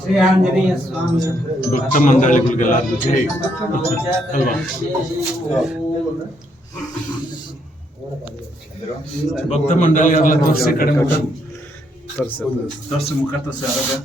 ಶ್ರೀ ಆಂಜನೇಯ ಸ್ವಾಮಿ ಭಕ್ತ ಮಂಡಳಿಗಳಿಗೆಲ್ಲರಿಗೂ ಜೈ ಅಲ್ವಾ ಭಕ್ತ ಮಂಡಳಿ ಎಲ್ಲ ತೋರಿಸಿ ಕಡೆ ಮುಖ. ತೋರಿಸಿ ಮುಖ, ತೋರಿಸಿ ಆರೋಗ್ಯ.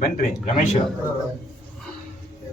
ಬನ್ರಿ, ರಮೇಶ್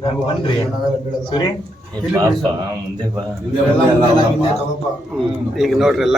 ಬನ್ರಿ ಸೂರಿ ಮುಂದೆ ಬಾ. ಈಗ ನೋಡ್ರಿ ಎಲ್ಲ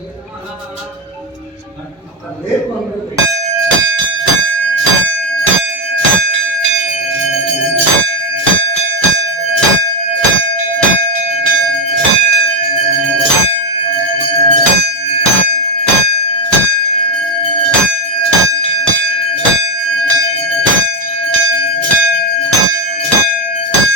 Sí, no, no, no.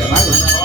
ಇವತ್ತು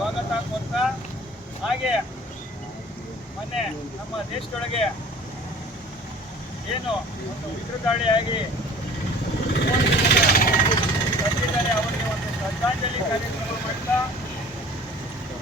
ಸ್ವಾಗತ ಕೋರ್ತಾ ಹಾಗೆ ಮೊನ್ನೆ ನಮ್ಮ ದೇಶದೊಳಗೆ ಏನು ಒಂದು ಉಗ್ರ ದಾಳಿಯಾಗಿ ತಂದಿದ್ದಾರೆ ಅವರಿಗೆ ಒಂದು ಶ್ರದ್ಧಾಂಜಲಿ ಕಾರ್ಯಕ್ರಮ ಮಾಡ್ತಾ,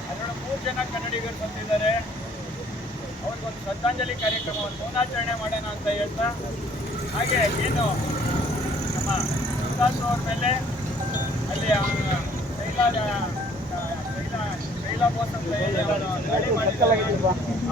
ಅದರೊಳಗೆ ಮೂರು ಜನ ಕನ್ನಡಿಗರು ಸತ್ತಿದ್ದಾರೆ ಅವ್ರಿಗೊಂದು ಶ್ರದ್ಧಾಂಜಲಿ ಕಾರ್ಯಕ್ರಮವನ್ನು ಮೌನಾಚರಣೆ ಮಾಡೋಣ ಅಂತ ಹೇಳ್ತಾ, ಹಾಗೆ ಏನು ನಮ್ಮ ವಿಕಾಸ್ ಅವ್ರ ಮೇಲೆ ಅಲ್ಲಿ ಅವನ ಶೈಲಾ ಶೈಲಾ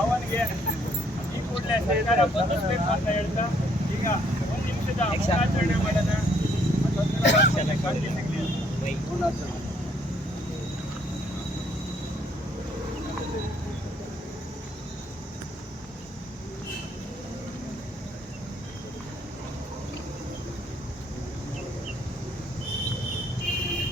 ಅವನಿಗೆ ಈ ಕೂಡಲೇ ಸರ್ಕಾರ ಬಂಧಿಸಬೇಕು ಅಂತ ಹೇಳ್ತಾ ಈಗ ಒಂದು ನಿಮಿಷದ ಆಚರಣೆ ಮಾಡೋಣ ಅದೊಂದು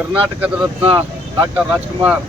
ಕರ್ನಾಟಕದ ರತ್ನ ಡಾಕ್ಟರ್ ರಾಜ್ಕುಮಾರ್.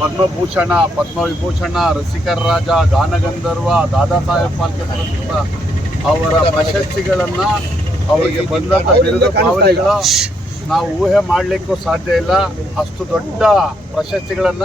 ಪದ್ಮಭೂಷಣ ಪದ್ಮವಿಭೂಷಣ ರಸಿಕರ ರಾಜ ಗಾನಗಂಧರ್ವ ದಾದಾ ಸಾಹೇಬ್ ಫಾಲ್ಕೆ ಪುರಸ್ಕೃತ ಅವರ ಪ್ರಶಸ್ತಿಗಳನ್ನ ಅವರಿಗೆ ಬಂದಂತ ಬಿರುದು ಭಾವನೆಗಳ ನಾವು ಊಹೆ ಮಾಡಲಿಕ್ಕೂ ಸಾಧ್ಯ ಇಲ್ಲ. ಅಷ್ಟು ದೊಡ್ಡ ಪ್ರಶಸ್ತಿಗಳನ್ನ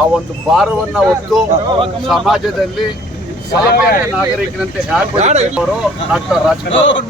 ಆ ಒಂದು ಭಾರವನ್ನ ಹೊತ್ತು ಸಮಾಜದಲ್ಲಿ ಸಾಮಾನ್ಯ ನಾಗರಿಕನಂತೆ ಹೇಗೆ ಅವರು ಡಾಕ್ಟರ್ ರಾಜ್ಕುಮಾರ್.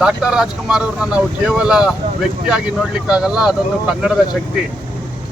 ಡಾಕ್ಟರ್ ರಾಜ್ಕುಮಾರ್ ಅವ್ರನ್ನ ನಾವು ಕೇವಲ ವ್ಯಕ್ತಿಯಾಗಿ ನೋಡ್ಲಿಕ್ಕಾಗಲ್ಲ, ಅದೊಂದು ಕನ್ನಡದ ಶಕ್ತಿ.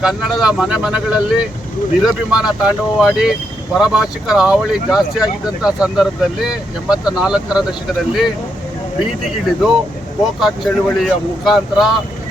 ಕನ್ನಡದ ಮನೆ ಮನೆಗಳಲ್ಲಿ ನಿರಭಿಮಾನ ತಾಂಡವವಾಡಿ, ಪರಭಾಷಿಕರ ಹಾವಳಿ ಜಾಸ್ತಿ ಆಗಿದ್ದಂಥ ಸಂದರ್ಭದಲ್ಲಿ ಎಂಬತ್ತ ನಾಲ್ಕರ ದಶಕದಲ್ಲಿ ಬೀದಿಗಿಳಿದು ಗೋಕಾಕ್ ಚಳುವಳಿಯ ಮುಖಾಂತರ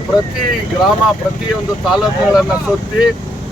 ಪ್ರತಿ ಗ್ರಾಮ, ಪ್ರತಿಯೊಂದು ತಾಲೂಕುಗಳನ್ನು ಸುತ್ತಿ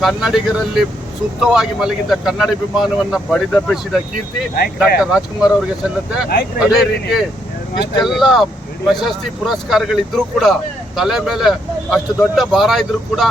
ಕನ್ನಡಿಗರಲ್ಲಿ ಸುತ್ತವಾಗಿ ಮಲಗಿದ್ದ ಕನ್ನಡಾಭಿಮಾನವನ್ನ ಬಡಿದಬ್ಬಿಸಿದ ಕೀರ್ತಿ ಡಾಕ್ಟರ್ ರಾಜ್ಕುಮಾರ್ ಅವರಿಗೆ ಸಲ್ಲುತ್ತೆ. ಅದೇ ರೀತಿ ಇಷ್ಟೆಲ್ಲ ಪ್ರಶಸ್ತಿ ಪುರಸ್ಕಾರಗಳಿದ್ರೂ ಕೂಡ ತಲೆ ಮೇಲೆ ಅಷ್ಟು ದೊಡ್ಡ ಭಾರ ಇದ್ರು ಕೂಡ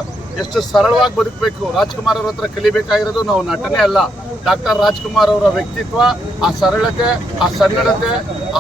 ಎಷ್ಟು ಸರಳವಾಗಿ ಬದುಕಬೇಕು. ರಾಜ್ಕುಮಾರ್ ಅವ್ರ ಹತ್ರ ಕಲಿಬೇಕಾಗಿರೋದು ನಾವು ನಟನೆ ಅಲ್ಲ. ಡಾಕ್ಟರ್ ರಾಜ್ಕುಮಾರ್ ಅವರ ವ್ಯಕ್ತಿತ್ವ ಆ ಸರಳತೆ ಆ ಸನ್ನಡತೆ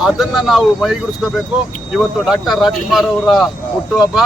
ಅದನ್ನ ನಾವು ಮೈಗೂಡಿಸ್ಕೋಬೇಕು. ಇವತ್ತು ಡಾಕ್ಟರ್ ರಾಜ್ಕುಮಾರ್ ಅವರ ಹುಟ್ಟುಹಬ್ಬ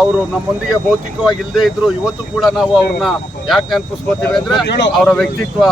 ಅವರು ನಮ್ಮೊಂದಿಗೆ ಭೌತಿಕವಾಗಿ ಇಲ್ಲದೆ ಇದ್ರು ಇವತ್ತು ಕೂಡ ನಾವು ಅವ್ರನ್ನ ಯಾಕೆ ನೆನಪಿಸ್ಕೋತೀವಿ ಅಂದ್ರೆ ಅವರ ವ್ಯಕ್ತಿತ್ವ.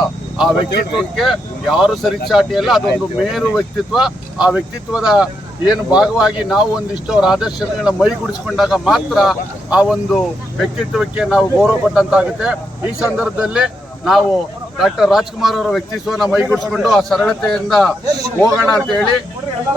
ಆ ವ್ಯಕ್ತಿತ್ವಕ್ಕೆ ಯಾರು ಸರಿಚಾಟಿ ಅಲ್ಲ ಅದೊಂದು ಮೇರು ವ್ಯಕ್ತಿತ್ವ. ಆ ವ್ಯಕ್ತಿತ್ವದ ಏನು ಭಾಗವಾಗಿ ನಾವು ಒಂದಿಷ್ಟು ಅವರ ಆದರ್ಶಗಳನ್ನ ಮೈಗೂಡಿಸಿಕೊಂಡಾಗ ಮಾತ್ರ ಆ ಒಂದು ವ್ಯಕ್ತಿತ್ವಕ್ಕೆ ನಾವು ಗೌರವ ಕೊಟ್ಟಂತಾಗುತ್ತೆ. ಈ ಸಂದರ್ಭದಲ್ಲಿ ನಾವು ಡಾಕ್ಟರ್ ರಾಜ್ಕುಮಾರ್ ಅವರ ವ್ಯಕ್ತಿತ್ವನ ಮೈಗೂಡಿಸಿಕೊಂಡು ಆ ಸರಳತೆಯಿಂದ ಹೋಗೋಣ ಅಂತ ಹೇಳಿ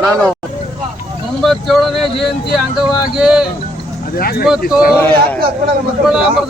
ನಾನು ತೊಂಬತ್ತೇಳನೇ ಜಯಂತಿ ಅಂಗವಾಗಿ ಇವತ್ತು ರಾಜ್ಕುಮಾರ್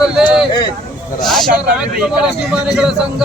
ಅಭಿಮಾನಿಗಳ ಸಂಘ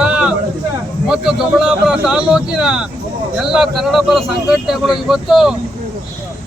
ಮತ್ತು ದೊಡ್ಡಬಳ್ಳಾಪುರ ತಾಲೂಕಿನ ಎಲ್ಲ ಕನ್ನಡಪರ ಸಂಘಟನೆಗಳು ಇವತ್ತು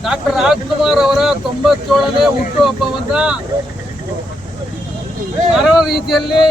ಡಾಕ್ಟರ್ ರಾಜ್ಕುಮಾರ್ ಅವರ ತೊಂಬತ್ತೇಳನೇ ಹುಟ್ಟುಹಬ್ಬವನ್ನ ಸರಳ ರೀತಿಯಲ್ಲಿ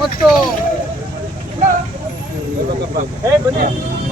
ಮತ್ತು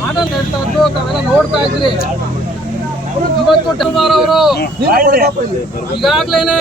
ಆನಂದ ಹೇಳ್ತಾ ತಾವೆಲ್ಲ ನೋಡ್ತಾ ಇದ್ರಿ. ಇವತ್ತು ಅವರು. ಈಗಾಗ್ಲೇನೆ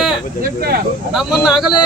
ನಮ್ಮನ್ನ ಆಗಲೇ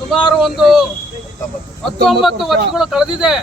ಸುಮಾರು ಒಂದು ಹತ್ತೊಂಬತ್ತು ವರ್ಷಗಳು ಕಳೆದಿದೆ.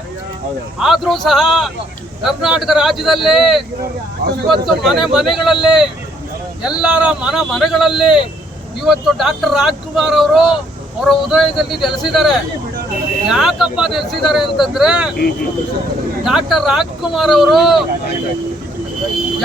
ಆದ್ರೂ ಸಹ ಕರ್ನಾಟಕ ರಾಜ್ಯದಲ್ಲಿ ಇವತ್ತು ಮನೆ ಮನೆಗಳಲ್ಲಿ ಎಲ್ಲರ ಮನ ಮನೆಗಳಲ್ಲಿ ಇವತ್ತು ಡಾಕ್ಟರ್ ರಾಜ್ಕುಮಾರ್ ಅವರು ಅವರ ಉದಯದಲ್ಲಿ ನೆಲೆಸಿದ್ದಾರೆ. ಯಾಕಪ್ಪ ನೆಲೆಸಿದ್ದಾರೆ ಅಂತಂದ್ರೆ ಡಾಕ್ಟರ್ ರಾಜ್ಕುಮಾರ್ ಅವರು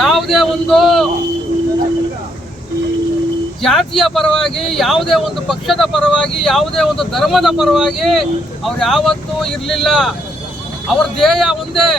ಯಾವುದೇ ಒಂದು ಜಾತಿಯ ಪರವಾಗಿ, ಯಾವುದೇ ಒಂದು ಪಕ್ಷದ ಪರವಾಗಿ, ಯಾವುದೇ ಒಂದು ಧರ್ಮದ ಪರವಾಗಿ ಅವ್ರು ಯಾವತ್ತೂ ಇರಲಿಲ್ಲ. ಅವ್ರ ಧ್ಯೇಯ ಒಂದೇ.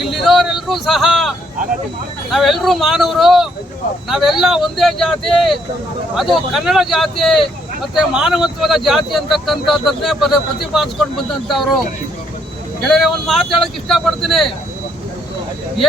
ಇಲ್ಲಿರೋರೆಲ್ಲರೂ ಸಹ ನಾವೆಲ್ಲರೂ ಮಾನವರು. ನಾವೆಲ್ಲ ಒಂದೇ ಜಾತಿ. ಅದು ಕನ್ನಡ ಜಾತಿ ಮತ್ತೆ ಮಾನವತ್ವದ ಜಾತಿ ಅಂತಕ್ಕಂಥದ್ದನ್ನೇ ಪದ, ಪ್ರತಿಪಾದಿಸ್ಕೊಂಡು ಬಂದಂಥವ್ರು. ಗೆಳೆಯ ಒಂದು ಮಾತು ಹೇಳಕ್ ಇಷ್ಟಪಡ್ತೀನಿ.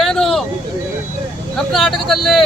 ಏನು ಕರ್ನಾಟಕದಲ್ಲಿ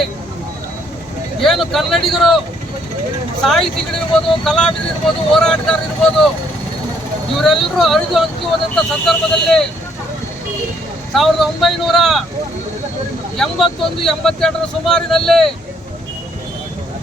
ಏನು ಕನ್ನಡಿಗರು ಸಾಹಿತಿಗಳಿರ್ಬೋದು, ಕಲಾವಿದರಿರ್ಬೋದು, ಹೋರಾಟಗಾರರಿರ್ಬೋದು, ಇವರೆಲ್ಲರೂ ಅರಿದು ಹಂಚಿ ಹೋದಂಥ ಸಂದರ್ಭದಲ್ಲಿ ಸಾವಿರದ ಒಂಬೈನೂರ ಎಂಬತ್ತೊಂದು, ಎಂಬತ್ತೆರಡರ ಸುಮಾರಿನಲ್ಲಿ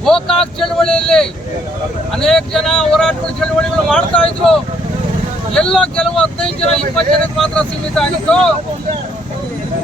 ಗೋಕಾಕ್ ಚಳವಳಿಯಲ್ಲಿ ಅನೇಕ ಜನ ಹೋರಾಟಗಳು ಚಳವಳಿಗಳು ಮಾಡ್ತಾ ಇದ್ರು. ಎಲ್ಲ ಕೆಲವು ಹದಿನೈದು ಜನ, ಇಪ್ಪತ್ತು ಜನಕ್ಕೆ ಮಾತ್ರ ಸೀಮಿತ ಆಗಿತ್ತು.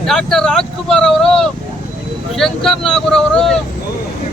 ಡಾಕ್ಟರ್ ರಾಜ್ಕುಮಾರ್ ಅವರು, ಶಂಕರ್ ನಾಗೂರ್ ಅವರು,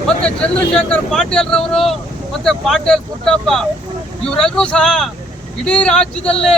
ಮತ್ತೆ ಚಂದ್ರಶೇಖರ್ ಪಾಟೀಲ್ ರವರು, ಮತ್ತೆ ಪಾಟೀಲ್ ಪುಟ್ಟಪ್ಪ, ಇವರೆಲ್ಲರೂ ಸಹ ಇಡೀ ರಾಜ್ಯದಲ್ಲಿ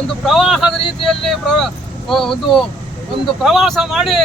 ಒಂದು ಪ್ರವಾಹದ ರೀತಿಯಲ್ಲಿ ಒಂದು ಒಂದು ಪ್ರವಾಸ ಮಾಡಿ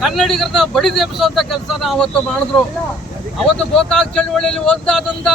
ಕನ್ನಡಿಗರನ್ನ ಬಡಿದೆಬ್ಬಿಸುವಂತ ಕೆಲಸನ ಅವತ್ತು ಮಾಡಿದ್ರು. ಅವತ್ತು ಗೋಕಾಕ್ ಚಳುವಳಿಯಲ್ಲಿ ಒಂದಾದಂತ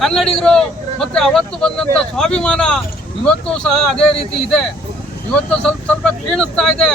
ಕನ್ನಡಿಗರು, ಮತ್ತೆ ಅವತ್ತು ಬಂದಂತ ಸ್ವಾಭಿಮಾನ ಇವತ್ತು ಸಹ ಅದೇ ರೀತಿ ಇದೆ. ಇವತ್ತು ಸ್ವಲ್ಪ ಸ್ವಲ್ಪ ಕ್ಷೀಣಿಸ್ತಾ ಇದೆ.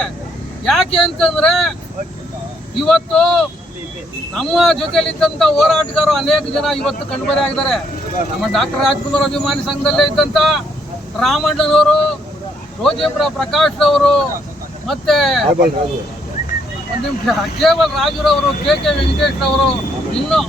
ಯಾಕೆ ಅಂತಂದ್ರೆ ಇವತ್ತು ನಮ್ಮ ಜೊತೆಯಲ್ಲಿದ್ದಂಥ ಹೋರಾಟಗಾರರು ಅನೇಕ ಜನ ಇವತ್ತು ಕಣ್ಮರೆ ಆಗಿದ್ದಾರೆ. ನಮ್ಮ ಡಾಕ್ಟರ್ ರಾಜ್ಕುಮಾರ್ ಅಭಿಮಾನಿ ಸಂಘದಲ್ಲೇ ಇದ್ದಂಥ ರಾಮಣ್ಣನವರು ರೋಜೇಪುರ ಪ್ರಕಾಶ್ ಅವರು ಮತ್ತೆ ಒಂದು ನಿಮಿಷ, ಕೇವಲ್ ರಾಜುರವರು ಕೆ ಕೆ ವೆಂಕಟೇಶ್ ಅವರು ಇನ್ನೂ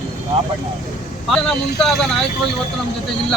ಜನ ಮುಂತಾದ ನಾಯಕರು ಇವತ್ತು ನಮ್ಮ ಜೊತೆಗಿಲ್ಲ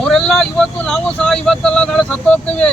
ಅವರೆಲ್ಲ ಇವತ್ತು ನಾವು ಸಹ ಇವತ್ತೆಲ್ಲ ನಾಳೆ ಸತ್ತೋಗ್ತೀವಿ.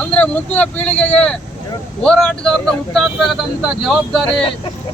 ಅಂದ್ರೆ ಮುಂದಿನ ಪೀಳಿಗೆಗೆ ಹೋರಾಟಗಾರನ ಹುಟ್ಟಾಕ್ಬೇಕಾದಂತ ಜವಾಬ್ದಾರಿ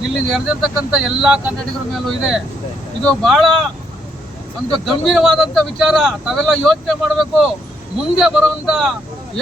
ಇಲ್ಲಿ ನೆರೆದಿರ್ತಕ್ಕಂಥ ಎಲ್ಲಾ ಕನ್ನಡಿಗರ ಮೇಲೂ ಇದೆ. ಇದು ಬಹಳ ಒಂದು ಗಂಭೀರವಾದಂತ ವಿಚಾರ. ತಾವೆಲ್ಲ ಯೋಚನೆ ಮಾಡಬೇಕು. ಮುಂದೆ ಬರುವಂತ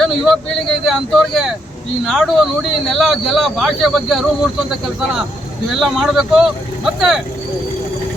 ಏನು ಯುವ ಪೀಳಿಗೆ ಇದೆ ಅಂಥವ್ರಿಗೆ ಈ ನಾಡು ನುಡಿ, ನೆಲ, ಜಲ, ಭಾಷೆ ಬಗ್ಗೆ ಅರಿವು ಮೂಡಿಸುವಂತ ಕೆಲಸನ ನೀವೆಲ್ಲ ಮಾಡಬೇಕು. ಮತ್ತೆ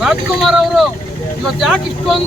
ರಾಜ್ಕುಮಾರ್ ಅವರು ಇವತ್ತು ಯಾಕೆ ಇಷ್ಟೊಂದು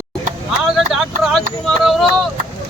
ಆಗ ಡಾಕ್ಟರ್ ರಾಜ್ಕುಮಾರ್ ಅವರು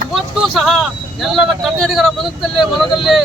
ಇವತ್ತು ಸಹ ಎಲ್ಲರ ಕನ್ನಡಿಗರ ಮನಸ್ಸಲ್ಲಿ ಮನದಲ್ಲಿ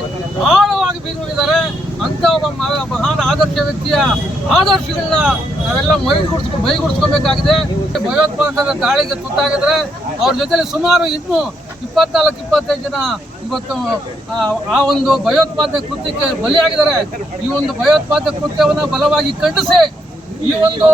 ಆಳವಾಗಿ ಬೀರುತ್ತಿದ್ದಾರೆ. ಅಂತ ಒಬ್ಬ ಮಹಾನ್ ಆದರ್ಶ ವ್ಯಕ್ತಿಯ ಆದರ್ಶಗಳನ್ನ ನಾವೆಲ್ಲ ಮೈಗೂಡಿಸ್ಕೊ ಮೈಗೂಡಿಸ್ಕೊಬೇಕಾಗಿದೆ. ಭಯೋತ್ಪಾದಕರ ದಾಳಿಗೆ ತುತ್ತಾಗಿದ್ರೆ ಅವ್ರ ಜೊತೆಲಿ ಸುಮಾರು ಇನ್ನೂ ಇಪ್ಪತ್ನಾಲ್ಕು ಇಪ್ಪತ್ತೈದು ಜನ ಇವತ್ತು ಆ, ಒಂದು ಭಯೋತ್ಪಾದನೆ ಕೃತ್ಯಕ್ಕೆ ಬಲಿಯಾಗಿದ್ದಾರೆ. ಈ ಒಂದು ಭಯೋತ್ಪಾದನೆ ಕೃತ್ಯವನ್ನು ಬಲವಾಗಿ ಖಂಡಿಸಿ ಈ ಒಂದು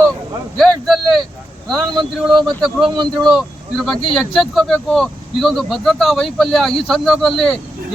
ದೇಶದಲ್ಲಿ ಪ್ರಧಾನಮಂತ್ರಿಗಳು ಮತ್ತೆ ಗೃಹ ಮಂತ್ರಿಗಳು ಇದ್ರ ಬಗ್ಗೆ ಎಚ್ಚೆತ್ಕೋಬೇಕು. ಇದೊಂದು ಭದ್ರತಾ ವೈಫಲ್ಯ. ಈ ಸಂದರ್ಭದಲ್ಲಿ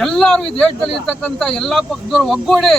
ಎಲ್ಲರೂ ಈ ದೇಶದಲ್ಲಿ ಇರ್ತಕ್ಕಂಥ ಎಲ್ಲಾ ಪಕ್ಷದವರು ಒಗ್ಗೂಡಿ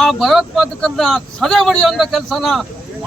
ಆ ಭಯೋತ್ಪಾದಕರನ್ನ ಸದೆ ಹೊಡೆಯುವಂತ ಕೆಲಸನ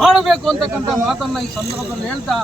ಮಾಡಬೇಕು ಅಂತಕ್ಕಂಥ ಮಾತನ್ನ ಈ ಸಂದರ್ಭದಲ್ಲಿ ಹೇಳ್ತಾ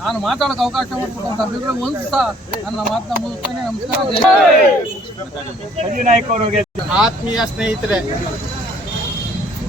ನಾನು ಮಾತಾಡೋಕೆ ಅವಕಾಶ ಮಾಡಿಕೊಟ್ಟಂತ ಒಂದ್ಸ ನನ್ನ ಮಾತನ್ನ ಮುಗಿಸ್ತೇನೆ. ನಮಸ್ಕಾರ. ಆತ್ಮೀಯ ಸ್ನೇಹಿತರೆ,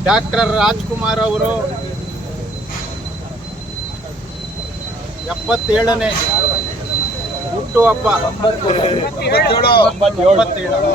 ಡಾಕ್ಟರ್ ರಾಜ್ಕುಮಾರ್ ಅವರು ಎಪ್ಪತ್ತೇಳನೇ ಹುಟ್ಟುಹಬ್ಬ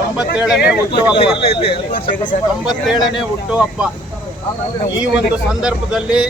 ತೊಂಬತ್ತೇಳನೇ ಹುಟ್ಟುಹಬ್ಬ. ತೊಂಬತ್ತೇಳನೇ ಹುಟ್ಟುಹಬ್ಬ. ಈ ಒಂದು ಸಂದರ್ಭದಲ್ಲಿ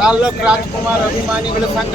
ತಾಲ್ಲೂಕು ರಾಜ್ಕುಮಾರ್ ಅಭಿಮಾನಿಗಳ ಸಂಘ,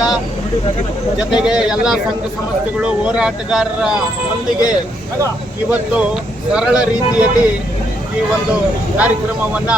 ಜೊತೆಗೆ ಎಲ್ಲ ಸಂಘ ಸಂಸ್ಥೆಗಳು, ಹೋರಾಟಗಾರರ ಒಂದಿಗೆ ಇವತ್ತು ಸರಳ ರೀತಿಯಲ್ಲಿ ಈ ಒಂದು ಕಾರ್ಯಕ್ರಮವನ್ನ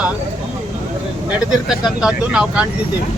ನಡೆದಿರ್ತಕ್ಕಂಥದ್ದು ನಾವು ಕಾಣ್ತಿದ್ದೀವಿ.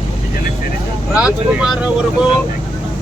ರಾಜ್ಕುಮಾರ್ ಅವರಿಗೂ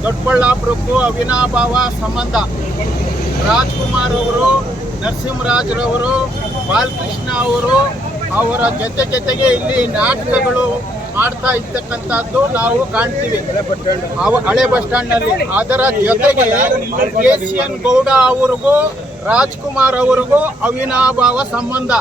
ದೊಡ್ಡಬಳ್ಳಾಪುರಕ್ಕೂ ಅವಿನಾಭಾವ ಸಂಬಂಧ. ರಾಜ್ಕುಮಾರ್ ಅವರು, ನರಸಿಂಹರಾಜ್ರವರು, ಬಾಲಕೃಷ್ಣ ಅವರು ಅವರ ಜೊತೆ ಜೊತೆಗೆ ಇಲ್ಲಿ ನಾಟಕಗಳು ಮಾಡ್ತಾ ಇರ್ತಕ್ಕಂಥದ್ದು ನಾವು ಕಾಣ್ತೀವಿ. ಹಳೆ ಬಸ್ ಸ್ಟ್ಯಾಂಡ್ನಲ್ಲಿ ಅದರ ಜೊತೆಗೆ ಕೆ ಸಿ ಎನ್ ಗೌಡ ಅವರಿಗೂ, ರಾಜ್ಕುಮಾರ್ ಅವರಿಗೂ ಅವಿನಾಭಾವ ಸಂಬಂಧ.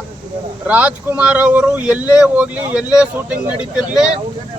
ರಾಜ್ಕುಮಾರ್ ಅವರು ಎಲ್ಲೇ ಹೋಗ್ಲಿ, ಎಲ್ಲೇ ಶೂಟಿಂಗ್ ನಡೀತಿರ್ಲಿ,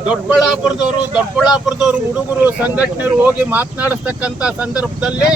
ದೊಡ್ಡಬಳ್ಳಾಪುರದವರು ದೊಡ್ಡಬಳ್ಳಾಪುರದವರು ಹುಡುಗರು ಸಂಘಟನೆರು ಹೋಗಿ ಮಾತನಾಡಿಸ್ತಕ್ಕಂತ ಸಂದರ್ಭದಲ್ಲಿ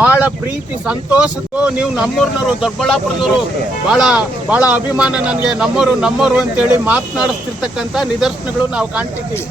ಬಹಳ ಪ್ರೀತಿ ಸಂತೋಷಕ್ಕೂ ನೀವು ನಮ್ಮೂರ್ನವರು, ದೊಡ್ಡಬಳ್ಳಾಪುರದವರು, ಬಹಳ ಬಹಳ ಅಭಿಮಾನ ನನಗೆ. ನಮ್ಮವರು ನಮ್ಮವರು ಅಂತೇಳಿ ಮಾತನಾಡಿಸ್ತಿರ್ತಕ್ಕಂಥ ನಿದರ್ಶನಗಳು ನಾವು ಕಾಣ್ತಿದ್ದೀವಿ.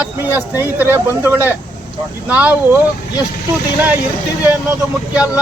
ಆತ್ಮೀಯ ಸ್ನೇಹಿತರೆ, ಬಂಧುಗಳೇ, ನಾವು ಎಷ್ಟು ದಿನ ಇರ್ತೀವಿ ಅನ್ನೋದು ಮುಖ್ಯ ಅಲ್ಲ.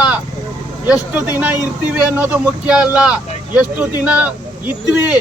ಎಷ್ಟು ದಿನ ಇರ್ತೀವಿ ಅನ್ನೋದು ಮುಖ್ಯ ಅಲ್ಲ. ಎಷ್ಟು ದಿನ ಇದ್ವಿ.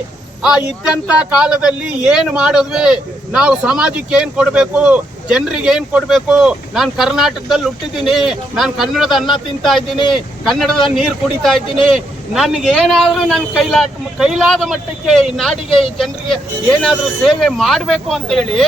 ಆ ಇದ್ದಂತ ಕಾಲದಲ್ಲಿ ಏನು ಮಾಡಿದ್ವಿ? ನಾವು ಸಮಾಜಕ್ಕೆ ಏನ್ ಕೊಡಬೇಕು? ಜನರಿಗೆ ಏನ್ ಕೊಡಬೇಕು? ನಾನು ಕರ್ನಾಟಕದಲ್ಲಿ ಹುಟ್ಟಿದ್ದೀನಿ. ನಾನು ಕನ್ನಡದ ಅನ್ನ ತಿಂತಾ ಇದ್ದೀನಿ. ಕನ್ನಡದ ನೀರು ಕುಡಿತಾ ಇದ್ದೀನಿ. ನನಗೆ ಏನಾದ್ರೂ ನನ್ನ ಕೈಲಾ ಕೈಲಾದ ಮಟ್ಟಕ್ಕೆ ಈ ನಾಡಿಗೆ, ಈ ಜನರಿಗೆ ಏನಾದರೂ ಸೇವೆ ಮಾಡಬೇಕು ಅಂತ ಹೇಳಿ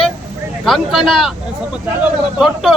ಕಂಕಣ ತೊಟ್ಟು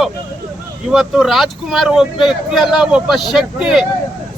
ಇವತ್ತು ರಾಜ್ಕುಮಾರ್ ಒಬ್ಬ ವ್ಯಕ್ತಿ ಅಲ್ಲ, ಒಬ್ಬ ಶಕ್ತಿ.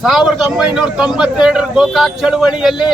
ಸಾವಿರದ ಒಂಬೈನೂರ ತೊಂಬತ್ತೆರಡರ ಗೋಕಾಕ್ ಚಳುವಳಿಯಲ್ಲಿ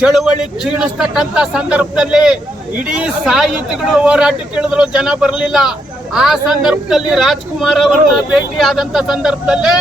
ಚಳುವಳಿ ಕ್ಷೀಣಿಸ್ತಕ್ಕಂತ ಸಂದರ್ಭದಲ್ಲಿ ಇಡೀ ಸಾಹಿತಿಗಳು ಹೋರಾಟ ಕೇಳಿದ್ರು ಜನ ಬರಲಿಲ್ಲ. ಆ ಸಂದರ್ಭದಲ್ಲಿ ರಾಜ್ಕುಮಾರ್ ಅವರನ್ನ ಭೇಟಿ ಆದಂತ ಸಂದರ್ಭದಲ್ಲಿ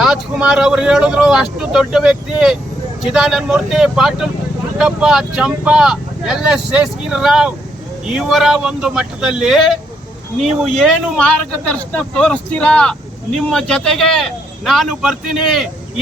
ರಾಜ್ಕುಮಾರ್ ಅವರು ಹೇಳಿದ್ರು, ಅಷ್ಟು ದೊಡ್ಡ ವ್ಯಕ್ತಿ ಚಿದಾನಂದ ಮೂರ್ತಿ ಪಾಟೀಲ್, ಪುಟ್ಟಪ್ಪ, ಚಂಪಾ ಎಲ್ಲ ಎಸ್ ರಾವ್ ಇವರ ಒಂದು ಮಟ್ಟದಲ್ಲಿ ನೀವು ಏನು ಮಾರ್ಗದರ್ಶನ ತೋರಿಸ್ತೀರಾ? ನಿಮ್ಮ ಜೊತೆಗೆ ನಾನು ಬರ್ತೀನಿ.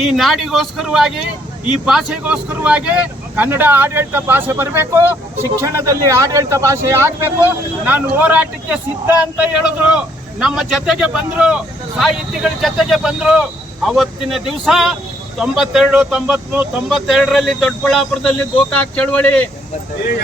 ಈ ನಾಡಿಗೋಸ್ಕರವಾಗಿ ಈ ಭಾಷೆಗೋಸ್ಕರವಾಗಿ ಕನ್ನಡ ಆಡಳಿತ ಭಾಷೆ ಬರಬೇಕು, ಶಿಕ್ಷಣದಲ್ಲಿ ಆಡಳಿತ ಭಾಷೆ ಆಗಬೇಕು. ನಾನು ಹೋರಾಟಕ್ಕೆ ಸಿದ್ಧ ಅಂತ ಹೇಳಿದ್ರು. ನಮ್ಮ ಜೊತೆಗೆ ಬಂದರು, ಸಾಹಿತಿಗಳ ಜೊತೆಗೆ ಬಂದರು. ಅವತ್ತಿನ ದಿವಸ ತೊಂಬತ್ತೆರಡು ತೊಂಬತ್ಮೂರು ತೊಂಬತ್ತೆರಡರಲ್ಲಿ ದೊಡ್ಡಬಳ್ಳಾಪುರದಲ್ಲಿ ಗೋಕಾಕ್ ಚಳವಳಿ.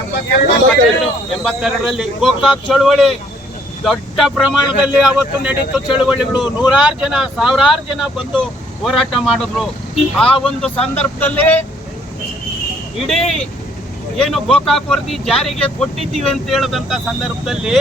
ಎಂಬತ್ತೆರಡು ಎಂಬತ್ತೆರಡರಲ್ಲಿ ಗೋಕಾಕ್ ಚಳವಳಿ. ದೊಡ್ಡ ಪ್ರಮಾಣದಲ್ಲಿ ಅವತ್ತು ನಡೀತು ಚಳುವಳಿಗಳು. ನೂರಾರು ಜನ, ಸಾವಿರಾರು ಜನ ಬಂದು ಹೋರಾಟ ಮಾಡಿದ್ರು. ಆ ಒಂದು ಸಂದರ್ಭದಲ್ಲಿ ಇಡೀ ಏನು ಗೋಕಾಕ್ ವರದಿ ಜಾರಿಗೆ ಕೊಟ್ಟಿದ್ದೀವಿ ಅಂತ ಹೇಳದಂತ ಸಂದರ್ಭದಲ್ಲಿ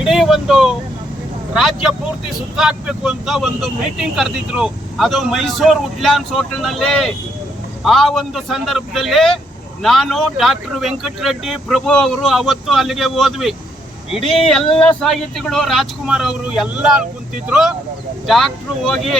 ಇಡೀ ಒಂದು ರಾಜ್ಯ ಪೂರ್ತಿ ಸುತ್ತಾಕ್ಬೇಕು ಅಂತ ಒಂದು ಮೀಟಿಂಗ್ ಕರೆದಿದ್ರು. ಅದು ಮೈಸೂರು ವುಡ್ಲ್ಯಾಂಡ್ಸ್ ಹೋಟೆಲ್ನಲ್ಲಿ. ಆ ಒಂದು ಸಂದರ್ಭದಲ್ಲಿ ನಾನು ಡಾಕ್ಟರ್ ವೆಂಕಟರೆಡ್ಡಿ ಪ್ರಭು ಅವರು ಅವತ್ತು ಅಲ್ಲಿಗೆ ಹೋದ್ವಿ. ಇಡೀ ಎಲ್ಲ ಸಾಹಿತಿಗಳು ರಾಜ್ಕುಮಾರ್ ಅವರು ಎಲ್ಲ ಕುಂತಿದ್ರು. ಡಾಕ್ಟ್ರು ಹೋಗಿ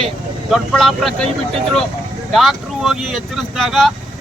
ದೊಡ್ಡಬಳ್ಳಾಪುರ ಕೈ ಬಿಟ್ಟಿದ್ರು. ಡಾಕ್ಟ್ರು ಹೋಗಿ ಎಚ್ಚರಿಸಿದಾಗ,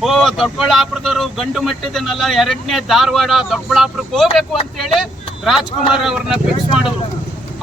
ಓ, ದೊಡ್ಡಬಳ್ಳಾಪುರದವರು ಗಂಡು ಮೆಟ್ಟಿದನಲ್ಲ, ಎರಡನೇ ಧಾರವಾಡ ದೊಡ್ಡಬಳ್ಳಾಪುರಕ್ಕೆ ಹೋಗ್ಬೇಕು ಅಂತೇಳಿ ರಾಜ್ಕುಮಾರ್ ಅವ್ರನ್ನ ಫಿಕ್ಸ್ ಮಾಡಿದ್ರು.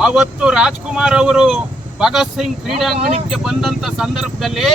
ಅವತ್ತು ರಾಜ್ಕುಮಾರ್ ಅವರು ಭಗತ್ ಸಿಂಗ್ ಕ್ರೀಡಾಂಗಣಕ್ಕೆ ಬಂದಂತ ಸಂದರ್ಭದಲ್ಲಿ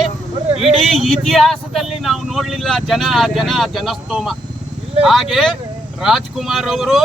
ಇಡೀ ಇತಿಹಾಸದಲ್ಲಿ ನಾವು ನೋಡ್ಲಿಲ್ಲ, ಜನ ಜನ, ಜನಸ್ತೋಮ. ಹಾಗೆ ರಾಜ್ಕುಮಾರ್ ಅವರು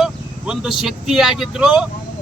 ಒಂದು ಶಕ್ತಿಯಾಗಿದ್ರು,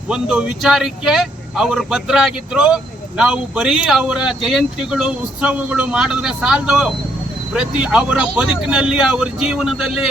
ಒಂದು ವಿಚಾರಕ್ಕೆ ಅವರು ಭದ್ರಾಗಿದ್ರು. ನಾವು ಬರೀ ಅವರ ಜಯಂತಿಗಳು, ಉತ್ಸವಗಳು ಮಾಡಿದ್ರೆ ಸಾಲದು. ಪ್ರತಿ ಅವರ ಬದುಕಿನಲ್ಲಿ, ಅವರ ಜೀವನದಲ್ಲಿ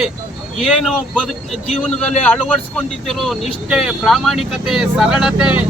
ಏನು ಬದುಕ್ ಜೀವನದಲ್ಲಿ ಅಳವಡಿಸ್ಕೊಂಡಿದ್ದರು ನಿಷ್ಠೆ, ಪ್ರಾಮಾಣಿಕತೆ, ಸರಳತೆ.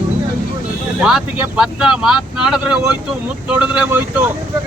ಮಾತಿಗೆ ಬದ್ಧ ಮಾತನಾಡಿದ್ರೆ ಹೋಯ್ತು ಮುತ್ತೊಡೆದ್ರೆ ಹೋಯ್ತು.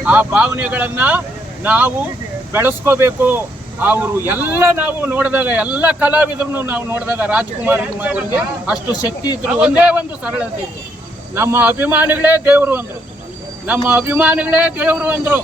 ಆ ಭಾವನೆಗಳನ್ನು ನಾವು ಬೆಳೆಸ್ಕೋಬೇಕು. ಅವರು ಎಲ್ಲ ನಾವು ನೋಡಿದಾಗ, ಎಲ್ಲ ಕಲಾವಿದರನ್ನು ನಾವು ನೋಡಿದಾಗ ರಾಜ್ಕುಮಾರ್ ಅವರಿಗೆ ಅಷ್ಟು ಶಕ್ತಿ ಇದ್ರು, ಒಂದೇ ಒಂದು ಸರಳತೆ ಇತ್ತು. ನಮ್ಮ ಅಭಿಮಾನಿಗಳೇ ದೇವರು ಅಂದರು. ನಮ್ಮ ಅಭಿಮಾನಿಗಳೇ ದೇವರು ಅಂದರು.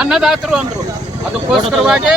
ಅನ್ನದಾತರು ಅಂದ್ರು. ಅದಕ್ಕೋಸ್ಕರವಾಗಿ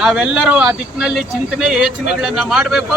ನಾವೆಲ್ಲರೂ ಆ ದಿಕ್ಕಿನಲ್ಲಿ ಚಿಂತನೆ, ಯೋಚನೆಗಳನ್ನ ಮಾಡಬೇಕು.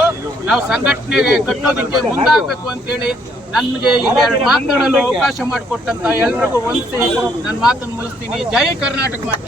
ನಾವು ಸಂಘಟನೆಗೆ ಕಟ್ಟೋದಕ್ಕೆ ಮುಂದಾಗಬೇಕು ಅಂತೇಳಿ ನನಗೆ ಎರಡು ಮಾತನಾಡಲು ಅವಕಾಶ ಮಾಡಿಕೊಟ್ಟಂತ ಎಲ್ರಿಗೂ ವಂದಿಸಿ ನನ್ನ ಮಾತನ್ನು ಮುಗಿಸ್ತೀನಿ. ಜೈ ಕರ್ನಾಟಕ ಮಾತೆ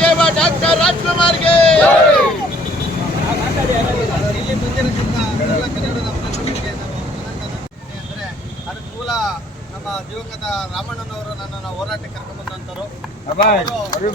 ದೇವ ಡಾಕ್ಟರ್ ರಾಜ್ಕುಮಾರ್ಗೆ ಅಂದ್ರೆ ಅದಕ್ಕೆ ಮೂಲ ನಮ್ಮ ದಿವಂಗತ ರಾಮಣ್ಣನವರು ನನ್ನನ್ನು ಹೋರಾಟಕ್ಕೆ ಕರ್ಕೊಂಡ್ಬಂದಂತರು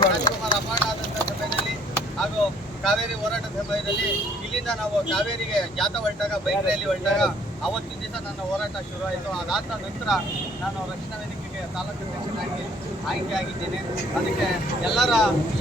ರಾಜ್ಕುಮಾರ್ ಅಪಾರ ಆದಂಥ ಸಮಯದಲ್ಲಿ ಹಾಗೂ ಕಾವೇರಿ ಹೋರಾಟದ ಸಮಯದಲ್ಲಿ ಇಲ್ಲಿಂದ ನಾವು ಕಾವೇರಿಗೆ ಜಾತ ಹೊರಟಾಗ ಬೈಕ್ ರ್ಯಾಲಿ ಹೊರಟಾಗ ಅವತ್ತಿನ ದಿವಸ ನನ್ನ ಹೋರಾಟ ಶುರುವಾಯಿತು. ಅದಾದ ನಂತರ ನಾನು ರಕ್ಷಣಾ ವೇದಿಕೆಗೆ ತಾಲೂಕು ಅಧ್ಯಕ್ಷನಾಗಿ ಆಯ್ಕೆಯಾಗಿದ್ದೇನೆ ಅದಕ್ಕೆ ಎಲ್ಲರ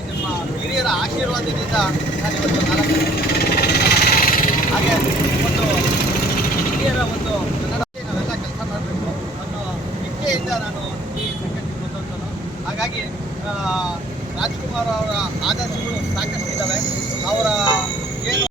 ನಿಮ್ಮ ಹಿರಿಯರ ಆಶೀರ್ವಾದದಿಂದ ನಾನು ಇವತ್ತು ನಾಲ್ಕು ಹಾಗೆ ಒಂದು ಹಿರಿಯರ ಒಂದು ನಾವೆಲ್ಲ ಕೆಲಸ ಮಾಡಬೇಕು ಅನ್ನೋ ಇಚ್ಛೆಯಿಂದ ನಾನು ಈ ಸಂಘಟನೆಗೆ ಬಂದಂಥನು ಹಾಗಾಗಿ ಆ, ರಾಜ್ಕುಮಾರ್ ಅವರ ಆದರ್ಶಗಳು ಏನು